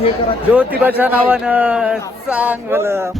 ज्योतिबाच्या नावानं चांगलं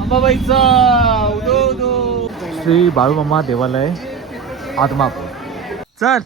अंबाबाईचा उदो उदो. श्री बाळूमामा देवालय आदमापूर. चल.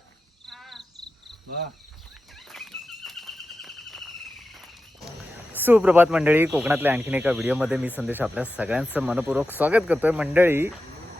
सुप्रभात मंडळी कोकणातल्या आणखीन एका व्हिडिओमध्ये मी संदेश आपल्या सगळ्यांचं मनपूर्वक स्वागत करतोय. मंडळी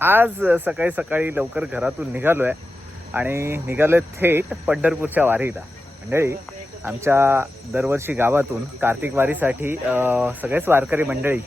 आज सकाळी सकाळी लवकर घरातून निघालोय आणि निघालोय थेट पंढरपूरच्या वारीला. मंडळी आमच्या दरवर्षी गावातून कार्तिक वारीसाठी सगळेच वारकरी मंडळी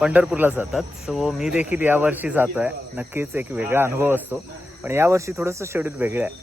पंढरपूरला जातात. सो मी देखील यावर्षी जातो आहे नक्कीच एक वेगळा अनुभव असतो. पण यावर्षी थोडंसं शेड्यूल वेगळं आहे.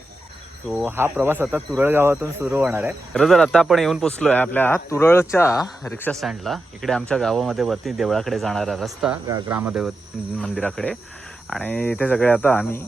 सो हा प्रवास आता तुरळ गावातून सुरू होणार आहे. खरं तर आता आपण येऊन पोचलो आहे आपल्या तुरळच्या रिक्षा स्टँडला. इकडे आमच्या गावामध्ये वरती देवळाकडे जाणारा रस्ता ग्रामदेव मंदिराकडे. आणि इथे सगळे आता आम्ही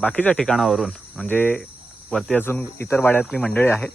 बाकीच्या ठिकाणावरून म्हणजे वरती अजून इतर वाड्यातली मंडळी आहेत.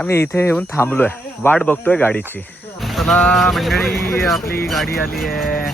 आम्ही इथे येऊन थांबलोय. वाट बघतोय गाडीची. चला मंडळी आपली गाडी आली आहे.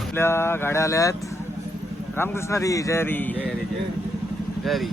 आपल्या गाड्या आल्या आहेत. रामकृष्णरी जय हरी जय हरी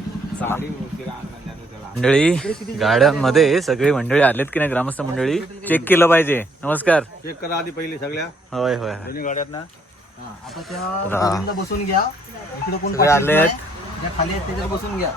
मंडळी गाड्यांमध्ये सगळी मंडळी आलेत की नाही? ग्रामस्थ मंडळी चेक केलं पाहिजे. नमस्कार. चेक करा आधी पहिली सगळ्या. होय होय गाड्यात ना? बसून घ्या. आले आहेत. नाही. ज्या खाली आहेत त्याच्यावर बसून घ्या.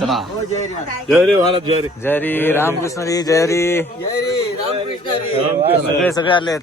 चला. हो जय रे. जय रे भारत जय रे. जय हरी रामकृष्णरी जय हरी जय रे रामकृष्ण रे. सगळे सगळे आलेत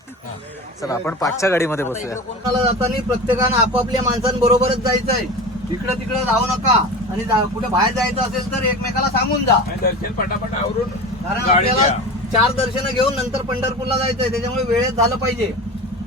चला आपण पाचच्या गाडीमध्ये बसूया. कोणाला जाताना प्रत्येकानं आपापल्या माणसांबरोबरच जायचंय. इकडं तिकडं जाऊ नका. आणि जा- कुठे बाहेर जायचं असेल तर एकमेकाला सांगून जा. दर्शन पटापट आवरून कारण आपल्याला चार दर्शन घेऊन नंतर पंढरपूरला जायचंय. त्याच्यामुळे वेळेत झालं पाहिजे.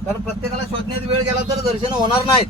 कारण प्रत्येकाला शोधण्यात वेळ गेला तर दर्शन होणार नाहीत.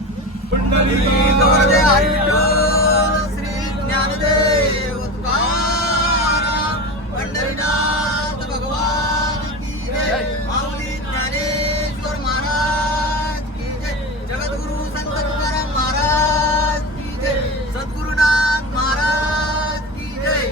श्री ज्ञानदेव तुकाराम पंढरीनाथ भगवान की जय माऊली ज्ञानेश्वर महाराज की जय जगद्गुरु संत तुकाराम महाराज की जय सद्गुरुनाथ महाराज की जय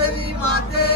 देवी माते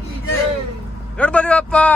की जय गणपती बाप्पा!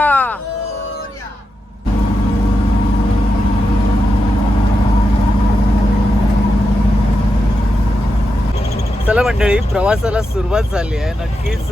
चला मंडळी प्रवासाला सुरुवात झाली आहे. नक्कीच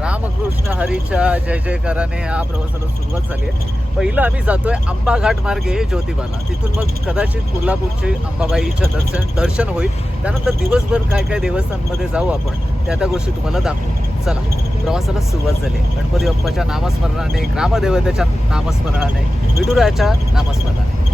रामकृष्ण हरीच्या जय जयकाराने हा प्रवासाला सुरुवात झाली आहे. पहिलं आम्ही जातोय आंबा घाट मार्गे ज्योतिबाला. तिथून मग कदाचित कोल्हापूरचे अंबाबाईच्या दर्शन दर्शन होईल. त्यानंतर दिवसभर काय काय देवस्थानमध्ये जाऊ आपण त्या त्या गोष्टी तुम्हाला दाखवू. चला प्रवासाला सुरुवात झाली गणपती बाप्पाच्या नामस्मरणाने ग्रामदेवतेच्या नामस्मरणाने विठुरायाच्या नामस्मरणाने.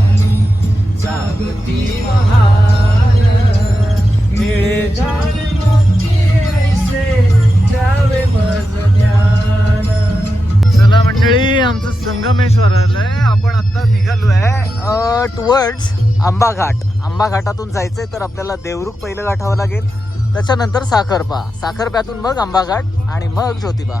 चला मंडळी आमचं संगमेश्वर आलंय. आपण आता निघालो आहे टुवर्ड्स आंबा घाट आंबा घाटातून जायचंय तर आपल्याला देवरुख पहिलं गाठावं लागेल. त्याच्यानंतर साखरपा. साखरप्यातून मग आंबा घाट आणि मग ज्योतिबा.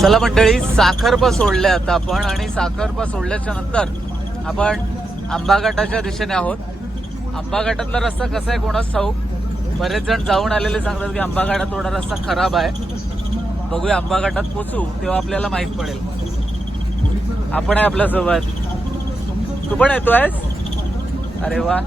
चला मंडळी साखरपा सोडल्या आता आपण आणि साखरपा सोडल्याच्या नंतर आपण आंबाघाटाच्या दिशेने आहोत. आंबाघाटातला रस्ता कसा आहे कोणाच ठाऊक? बरेच जण जाऊन आलेले सांगतात की आंबाघाटात थोडा रस्ता खराब आहे. बघूया आंबाघाटात पोचू तेव्हा आपल्याला माहीत पडेल. आपण आहे आपल्यासोबत. तू पण येतो आहेस? अरे वा.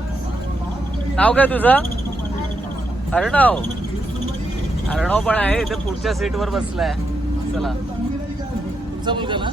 नाव काय तुझं? अर्णव. अर्णव पण आहे इथे पुढच्या सीटवर बसलाय. चला. तुमचा मुलगा ना?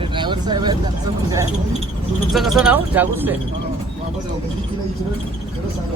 ड्रायव्हर साहेब आहेत त्यांचा मुलगा आहे. तुमचं कसं नाव? जागुसले.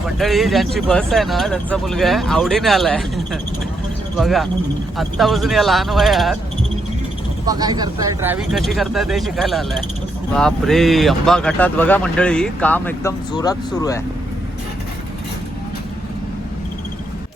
मंडळी ज्यांची बस आहे ना त्यांचा मुलगा आहे. आवडीने आलाय. बघा आत्तापासून या लहान वयात पप्पा काय करताय? ड्रायव्हिंग कशी करताय ते शिकायला आलाय. बापरे अंबा घाटात बघा मंडळी काम एकदम जोरात सुरू आहे.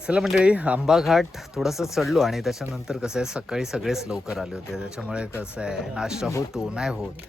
चला मंडळी आंबा घाट थोडंसं चढलो आणि त्याच्यानंतर कसं आहे सकाळी सगळेच लवकर आले होते. त्याच्यामुळे कसं आहे नाश्ता होतो नाही होत.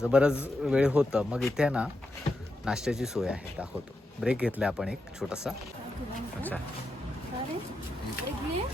जर बरंच वेळ होतं मग इथे ना नाश्त्याची सोय आहे दाखवतो. ब्रेक घेतला आपण एक छोटासा. अच्छा.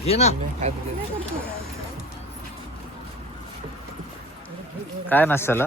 घे ना. काय नाश्त्याला?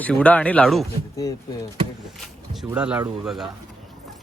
चिवडा आणि लाडू. ते प्लेट घ्या. चिवडा लाडू बघा.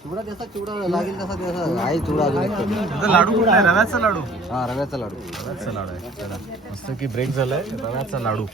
चिवडा त्याचा चिवडा लागेल तसा त्याचा आहे चिवडा अजून लाडू कुठला आहे? रव्याचा लाडू? हा रव्याचा लाडू. रव्याचा लाडू आहे. चला. मस्त की ब्रेक झालाय. रव्याचा लाडू.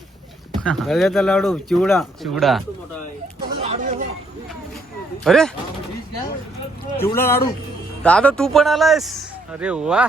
रव्याचा लाडू चिवडा. चिवडा. अरे! चिवडा लाडू. दादा तू पण आलायस? अरे वा.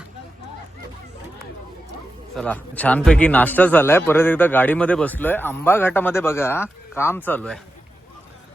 चला. छानपैकी नाश्ता झालाय. परत एकदा गाडीमध्ये बसलोय. आंबा घाटामध्ये बघा काम चालू आहे.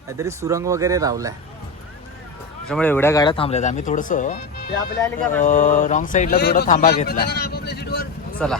काहीतरी सुरंग वगैरे लावलाय. त्याच्यामुळे एवढ्या गाड्या थांबल्यात. आम्ही थोडस रॉंग साईडला थोडा थांबा घेतला. चला.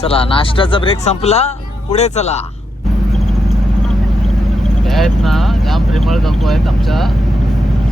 चला नाश्त्याचा ब्रेक संपला. पुढे चला. आहेत ना जाम प्रेमळ काकू आहेत आमच्या.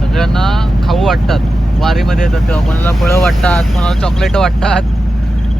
सगळ्यांना खाऊ वाटतात. वारीमध्ये येतात तेव्हा. कोणाला फळं वाटतात कोणाला चॉकलेट वाटतात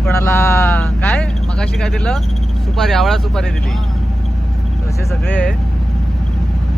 कोणाला काय? मगाशी काय दिलं? सुपारी आवळा सुपारी दिली. तसे सगळे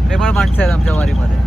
प्रेमळ माणसं आहेत आमच्या वारीमध्ये.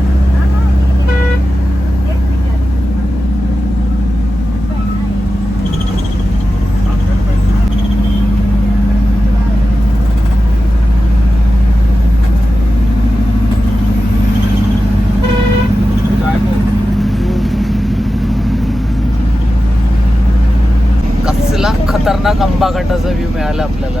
आंबा घाटाचा व्ह्यू मिळाला आपल्याला.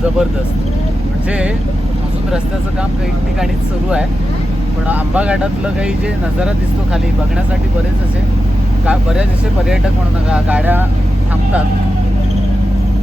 जबरदस्त. म्हणजे अजून रस्त्याचं काम काही ठिकाणी सुरू आहे. पण आंबा घाटातलं काही जे नजारा दिसतो खाली बघण्यासाठी बरेच असे का बरेच असे पर्यटक म्हणून नका गाड्या थांबतात.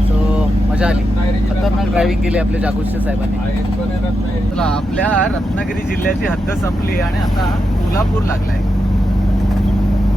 सो मजा आली. खतरनाक ड्रायव्हिंग केली आपल्या जागोष्टी साहेबांनी. चला आपल्या रत्नागिरी जिल्ह्याची हद्द संपली आणि आता कोल्हापूर लागलाय.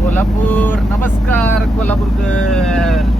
कोल्हापूर नमस्कार कोल्हापूरकर.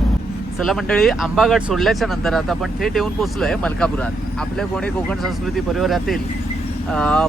चला मंडळी आंबाघाट सोडल्याच्या नंतर आता आपण थेट येऊन पोहोचलोय मलकापुरात. आपल्या कोणी कोकण संस्कृती परिवारातील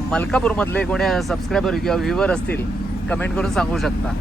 मलकापूरमधले कोणी सबस्क्रायबर किंवा व्ह्युअर असतील कमेंट करून सांगू शकता.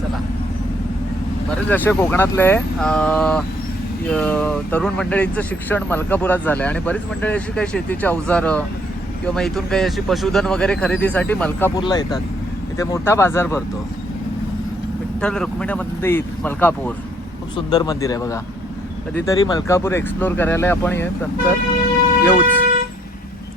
चला. बरेच असे कोकणातले य- तरुण मंडळींचं शिक्षण मलकापुरात झालं आहे आणि बरीच मंडळी अशी काही शेतीची अवजारं किंवा मग इथून काही अशी पशुधन वगैरे खरेदीसाठी मलकापूरला येतात. इथे मोठा बाजार भरतो. विठ्ठल रुक्मिणी मंदिर मलकापूर. खूप सुंदर मंदिर आहे बघा. कधीतरी मलकापूर एक्सप्लोर करायला आपण नंतर येऊच.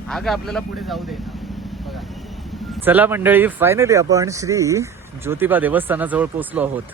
हा का आपल्याला पुढे जाऊ दे. बघा. चला मंडळी फायनली आपण श्री ज्योतिबा देवस्थानाजवळ पोहोचलो आहोत.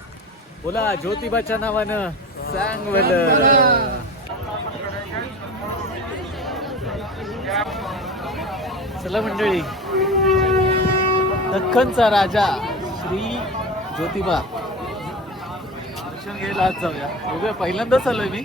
बोला ज्योतिबाच्या नावानं सांग चला मंडळी. दख्खनचा राजा श्री ज्योतिबा. दर्शन घ्यायला आज जाऊया. बघूया पहिल्यांदाच आलोय मी.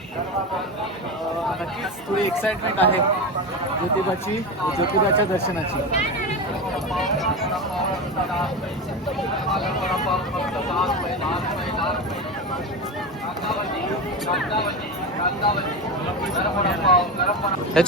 नक्कीच थोडी एक्साइटमेंट आहे ज्योतिबाची ज्योतिबाच्या दर्शनाची.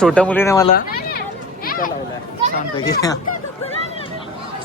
छोट्या मुलीने मला लावलाय. छानपैकी.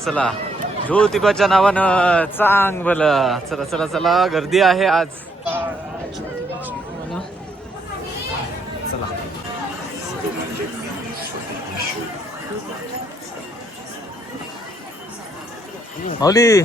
चला. हो, ज्योतिबाच्या नावानं चांग भलं. चला चला चला गर्दी आहे आज. चला. माऊली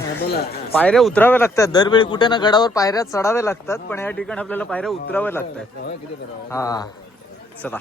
पायऱ्या उतराव्या लागतात. दरवेळी कुठे ना गडावर पायऱ्या चढाव्या लागतात पण या ठिकाणी आपल्याला पायऱ्या उतराव्या लागतात. हा. चला.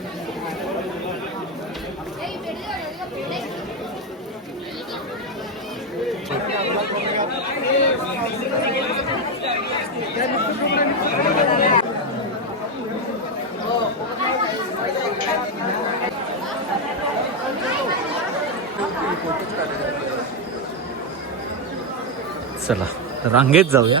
चला रांगेत जाऊया.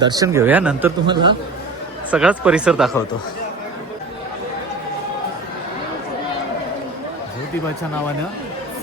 दर्शन घेऊया नंतर तुम्हाला सगळाच परिसर दाखवतो. ज्योतिबाच्या नावानं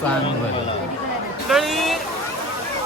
सांग मंडळी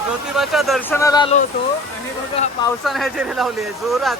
ज्योतिबाच्या दर्शनाला आलो होतो आणि बघा पावसाने हजेरी लावली आहे जोरात.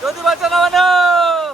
ज्योतिबाच्या नावानं!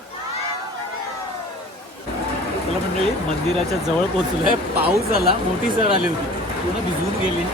चला मंडळी मंदिराच्या जवळ पोहोचलोय. पाऊस आला मोठी सर आली होती. पूर्ण भिजवून गेली.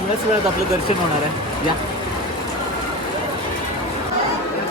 थोड्याच वेळात आपलं दर्शन होणार आहे. या रांग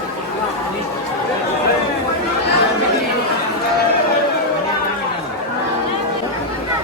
मोठी आहे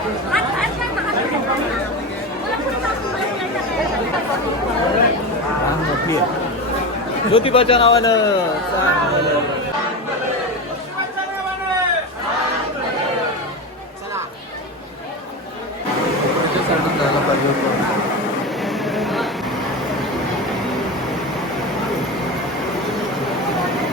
ज्योतिबाच्या नावानं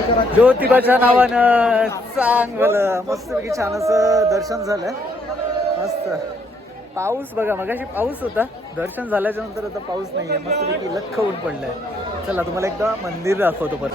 ज्योतिबाच्या नावानं चांगलं मस्तपैकी छान असं दर्शन झालं मस्त. पाऊस बघा मगाशी पाऊस होता. दर्शन झाल्याच्यानंतर आता पाऊस नाहीये. मस्तपैकी लख्ख ऊन पडलंय. चला तुम्हाला एकदा मंदिर दाखवतो परत.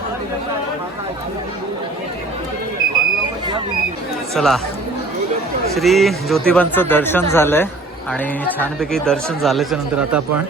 चला. श्री ज्योतिबांचं दर्शन झालंय आणि छानपैकी दर्शन झाल्याच्यानंतर आता आपण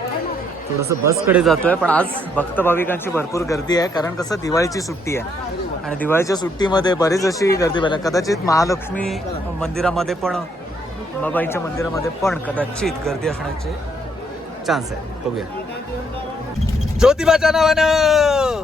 थोडंसं बसकडे जातोय पण आज भक्त भाविकांची भरपूर गर्दी आहे कारण कसं दिवाळीची सुट्टी आहे. आणि दिवाळीच्या सुट्टीमध्ये बरीच अशी गर्दी पाहिजे कदाचित महालक्ष्मी मंदिरामध्ये पण अंबाबाईच्या मंदिरामध्ये पण कदाचित गर्दी असण्याचे चान्स आहे. बघूया. ज्योतिबाच्या नावानं!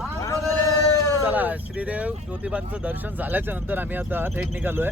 चला श्रीदेव ज्योतिबांचं दर्शन झाल्याच्यानंतर आम्ही आता थेट निघालोय.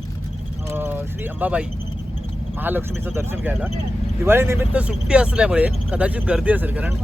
आहे श्री अंबाबाई. महालक्ष्मीचं दर्शन घ्यायला. दिवाळी निमित्त सुट्टी असल्यामुळे कदाचित गर्दी असेल कारण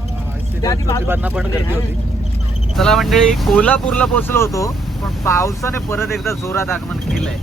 ज्योतिबांना पण गर्दी होती. चला मंडळी कोल्हापूरला पोहोचलो होतो पण पावसाने परत एकदा जोरात आगमन केलंय.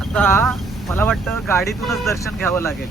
आता मला वाटतं गाडीतूनच दर्शन घ्यावं लागेल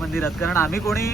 मंदिरात कारण आम्ही कोणी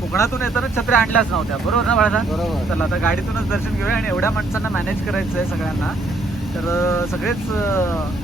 कोकणातून येताना छत्र्या आणल्याच नव्हत्या. बरोबर ना बाळा. चला आता गाडीतूनच दर्शन घेऊया आणि एवढ्या माणसांना मॅनेज करायचं आहे सगळ्यांना. तर सगळेच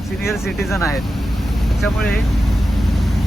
सिनियर सिटीजन आहेत. त्याच्यामुळे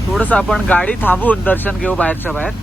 थोडंसं आपण गाडी थांबवून दर्शन घेऊ बाहेरच्या बाहेर.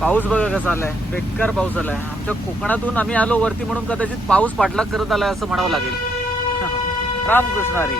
पाऊस बघा कसा आलाय. बेकार पाऊस आलाय. आमच्या कोकणातून आम्ही आलो वरती म्हणून कदाचित पाऊस पाठलाग करत आलाय असं म्हणावं लागेल. रामकृष्ण हरी.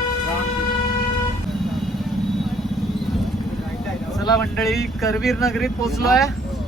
चला मंडळी करवीर नगरीत पोहोचलोय.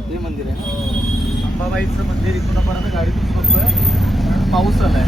ते मंदिर आहे. अंबाबाईचं मंदिर इथून आपण आता गाडीतून बघतोय कारण पाऊस आलाय.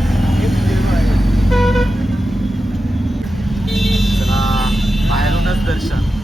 चला बाहेरूनच दर्शन.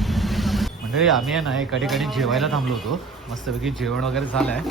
मंडळी आम्ही आहे ना एका ठिकाणी जेवायला थांबलो होतो. मस्तपैकी जेवण वगैरे झालं आहे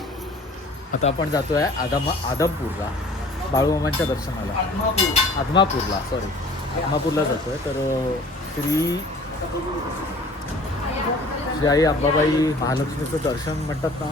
आता आपण जातोय आदम आदमपूरला. बाळूमामांच्या दर्शनाला. आदमापूरला सॉरी आदमापूरला जातोय. तर श्री श्री आई अंबाबाई महालक्ष्मीचं दर्शन म्हणतात ना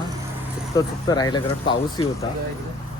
चुकतं चुकतं राहिलं कारण पाऊसही होता.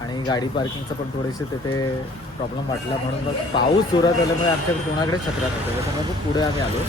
आणि गाडी पार्किंगचं पण थोडेसे तिथे प्रॉब्लेम वाटला म्हणून मग पाऊस जोरात आल्यामुळे आमच्याकडे कोणाकडे छत्रात होतं त्याच्यामुळे मग पुढे आम्ही आलो.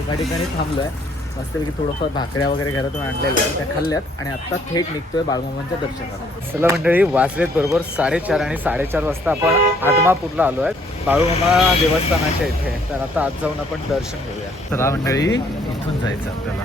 एका ठिकाणी थांबलो आहे मस्तपैकी थोडंफार भाकऱ्या वगैरे घरातून आणलेल्या आहेत, त्या खाल्ल्यात आणि आत्ता थेट निघतोय बाळमामांच्या दर्शनाला. चला मंडळी वासरेत बरोबर साडेचार आणि साडेचार वाजता आपण आदमापूरला आलो आहे बाळूमामा देवस्थानाच्या इथे. तर आता आज जाऊन आपण दर्शन घेऊया. चला मंडळी इथून जायचं आपल्याला.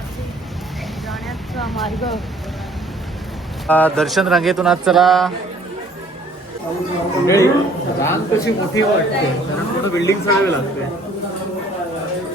मार्ग दर्शन रांगेतून आज चला. मंडळी रांग कशी मोठी वाटते? कारण पूर्ण बिल्डिंग चढावी लागते.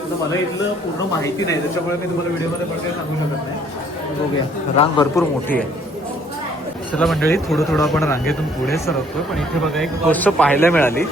आता मला इथलं पूर्ण माहिती नाही त्याच्यामुळे मी तुम्हाला व्हिडिओमध्ये पण काही सांगू शकत नाही. बघूया. रांग भरपूर मोठी आहे. चला मंडळी थोडं थोडं आपण रांगेतून पुढे सरकतोय पण इथे बघा एक गोष्ट पाहायला मिळाली.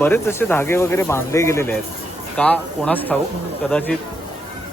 बरेच असे धागे वगैरे बांधले गेलेले आहेत. का कोणास ठाऊक? कदाचित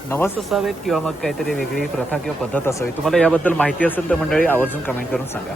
नवस असावेत किंवा मग काहीतरी वेगळी प्रथा किंवा पद्धत असावी. तुम्हाला याबद्दल माहिती असेल तर मंडळी आवर्जून कमेंट करून सांगा.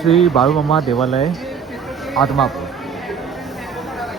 श्री बाळूमामा देवालय आदमापूर.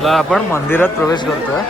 आपण मंदिरात प्रवेश करतोय.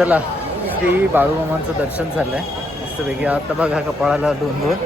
चला श्री बाळूमामांचं दर्शन झालंय. मस्तपैकी आता बघा कपाळाला दोन दोन.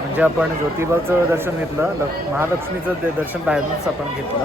म्हणजे आपण ज्योतिबाचं दर्शन घेतलं लक्ष महालक्ष्मीचं दर्शन बाहेरूनच आपण घेतलं.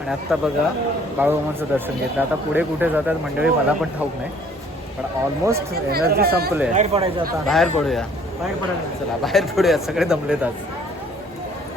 आणि आत्ता बघा बाळूमामांचं दर्शन घेतलं. आता पुढे कुठे जातात मंडळी मला पण ठाऊक नाही. पण ऑलमोस्ट एनर्जी संपले बाहेर पडायचं आता. बाहेर पडूया. बाहेर पडायचं. चला बाहेर पडूया. सगळे दमलेत आज.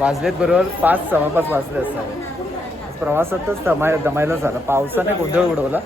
वाजलेत बरोबर पाच सव्वा पाच वाजले असतात प्रवासातच दमाय दमायला झालं. पावसाने गोंधळ उडवला.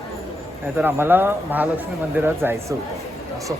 नाहीतर आम्हाला महालक्ष्मी मंदिरात जायचं होतं. असं.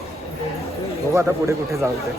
बघू आता पुढे कुठे जाऊ ते.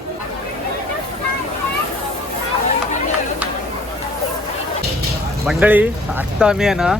मंडळी आत्ता आम्ही आहे ना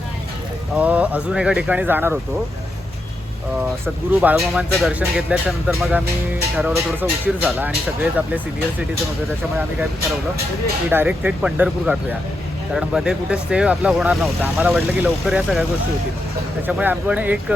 अजून एका ठिकाणी जाणार होतो. सद्गुरू बाळूमामांचं दर्शन घेतल्याच्या नंतर मग आम्ही ठरवलं थोडंसं उशीर झाला आणि सगळेच आपले सिनियर सिटीजन होते त्याच्यामुळे आम्ही काय ठरवलं की डायरेक्ट थेट पंढरपूर गाठूया कारण मध्ये कुठे स्टे आपला होणार नव्हता. आम्हाला वाटलं की लवकर या सगळ्या गोष्टी होतील. त्याच्यामुळे आपण एक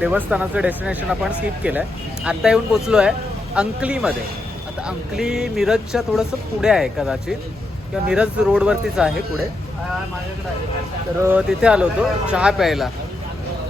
देवस्थानाचं डेस्टिनेशन आपण स्किप केलं आहे आत्ता येऊन पोचलो आहे अंकलीमध्ये. आता अंकली मिरजच्या थोडंसं पुढे आहे कदाचित. किंवा मिरज रोडवरतीच आहे पुढे. तर तिथे आलो होतो चहा प्यायला.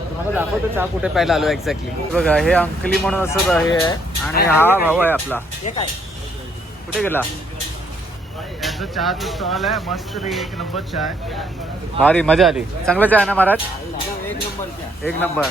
तुम्हाला दाखवतो चहा कुठे प्यायला आलो एक्झॅक्टली बघा हे अंकली म्हणून असं हे आहे आणि हा भाऊ आहे आपला. कुठे गेला? यांचं चहाचं स्टॉल आहे. मस्त रे एक नंबर चहा आहे. भारी मजा आली. चांगला चहा आहे ना महाराज? एक नंबर. एक नंबर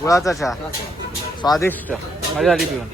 गुळाचा चहा. स्वादिष्ट. मजा आली पिऊन.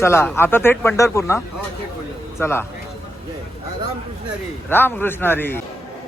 चला आता थेट पंढरपूर ना? चला. रामकृष्ण हरी रामकृष्ण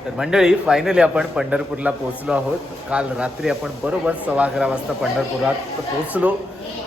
तर मंडळी फायनली आपण पंढरपूरला पोहोचलो आहोत. काल रात्री आपण बरोबर सव्वा अकरा वाजता पंढरपुरात पोहोचलो.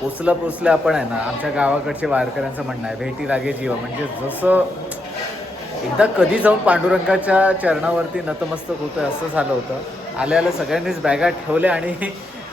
पोचलं पोचलं आपण आहे ना आमच्या गावाकडचे वारकऱ्यांचं म्हणणं आहे भेटी लागे जीव. म्हणजे जसं एकदा कधी जाऊन पांडुरंगाच्या चरणावरती नतमस्तक होतं असं झालं होतं. आल्या आल्या सगळ्यांनीच बॅगा ठेवल्या आणि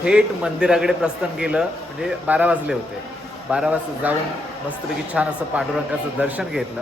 थेट मंदिराकडे प्रस्थान केलं. म्हणजे बारा वाजले होते. बारा वाजता जाऊन मस्तपैकी छान असं पांडुरंगाचं दर्शन घेतलं.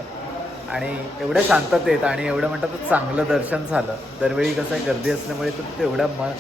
आणि एवढ्या शांततेत आणि एवढं म्हणतात चांगलं दर्शन झालं. दरवेळी कसं आहे गर्दी असल्यामुळे तर तेवढ्या म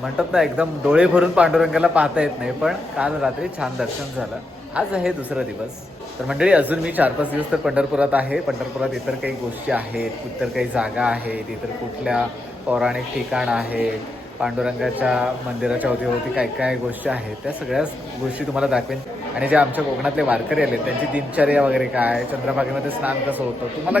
म्हणतात ना एकदम डोळे भरून पांडुरंगाला पाहता येत नाही. पण काल रात्री छान दर्शन झालं. आज आहे दुसरा दिवस. तर मंडळी अजून मी चार पाच दिवस तर पंढरपुरात आहे. पंढरपुरात इतर काही गोष्टी आहेत इतर काही जागा आहेत इतर कुठल्या पौराणिक ठिकाण आहे पांडुरंगाच्या मंदिराच्या अवतीभोवती काय काय गोष्टी आहेत त्या सगळ्याच गोष्टी तुम्हाला दाखवेन. आणि जे आमच्या कोकणातले वारकरी आले त्यांची दिनचर्या वगैरे काय चंद्रभागेमध्ये स्नान कसं होतं तुम्हाला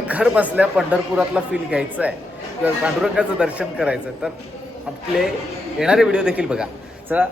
घर बसल्या पंढरपुरातला फील घ्यायचा आहे किंवा पांडुरंगाचं दर्शन करायचं आहे, तर आपले येणारे व्हिडिओ देखील बघा. चला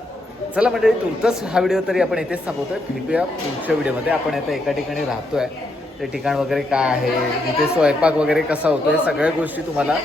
चला म्हणजे तुमचाच हा व्हिडिओ तरी आपण इथेच थांबवतोय. भेटूया पुढच्या व्हिडिओमध्ये. आपण आता एका ठिकाणी राहतोय. ते ठिकाण वगैरे काय आहे? तिथे स्वयंपाक वगैरे कसा होतो हे सगळ्या गोष्टी तुम्हाला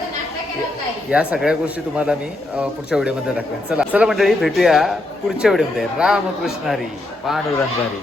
या सगळ्या गोष्टी तुम्हाला मी पुढच्या व्हिडिओमध्ये दाखवेन. चला. चला मंडळी भेटूया पुढच्या व्हिडिओमध्ये. रामकृष्ण हरी पांडुरंग हरी.